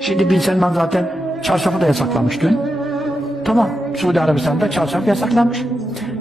Şimdi Bin Selman zaten çarşafı da yasaklamış dün. Tamam. Suudi Arabistan'da çarşaf yasaklanmış.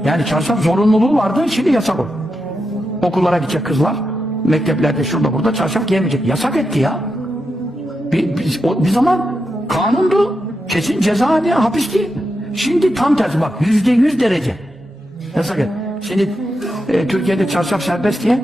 Yani çarşaf zorunluluğu vardı, şimdi yasak o. Okullara gidecek kızlar, mekteplerde şurada burada çarşaf giyemeyecek. Yasak etti ya. Bir, bir, o, bir zaman kanundu. Kesin ceza diye hapis değil. Şimdi tam tersi bak yüzde yüz derece. Yasak et. Şimdi e, Türkiye'de çarşaf serbest diye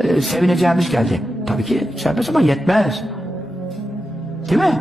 e, sevineceğimiz geldi. Tabii ki serbest ama yetmez. Değil mi?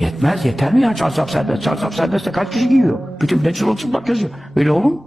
Yetmez, yeter mi ya çarşaf serbest? Çarşaf serbest de kaç kişi giyiyor? Bütün ne çırılçıplak geziyor. Öyle olur mu?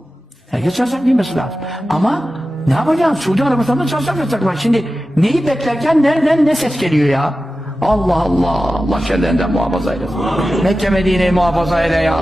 Herkes çarşaf giymesi lazım. Ama ne yapacaksın? Suudi Arabistan'da çarşaf yasak var. Şimdi neyi beklerken nereden ne ses geliyor ya? Allah Allah, Allah şerlerinden muhafaza eylesin. Mekke Medine'yi muhafaza eyle ya.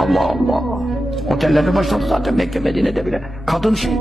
Allah Allah. Otellerde başladı zaten Mekke Medine'de bile. Kadın şey,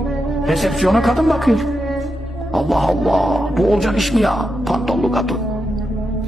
resepsiyona kadın bakıyor. Allah Allah, bu olacak iş mi ya? Pantollu kadın.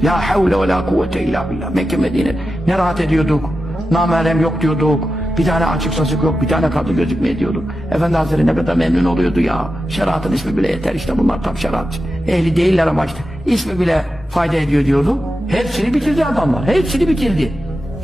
La havle ve la kuvvete illa billah. Mekke Medine. Ne rahat ediyorduk. Namerem yok diyorduk. Bir tane açık saçık yok. Bir tane kadın gözükmeye diyorduk. Efendi Hazretleri ne kadar memnun oluyordu ya. Şeriatın ismi bile yeter işte bunlar tam şeriat. Ehli değiller ama işte. ismi bile fayda ediyor diyordu. Hepsini bitirdi adamlar. Hepsini bitirdi.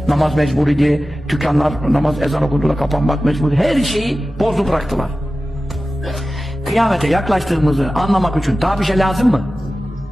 Namaz mecburiydi. Dükkanlar namaz ezan okunduğunda kapanmak mecburiydi. Her şeyi bozdu bıraktılar. Kıyamete yaklaştığımızı anlamak için daha bir şey lazım mı?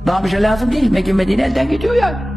Daha bir şey lazım değil. Mekke Medine elden gidiyor ya.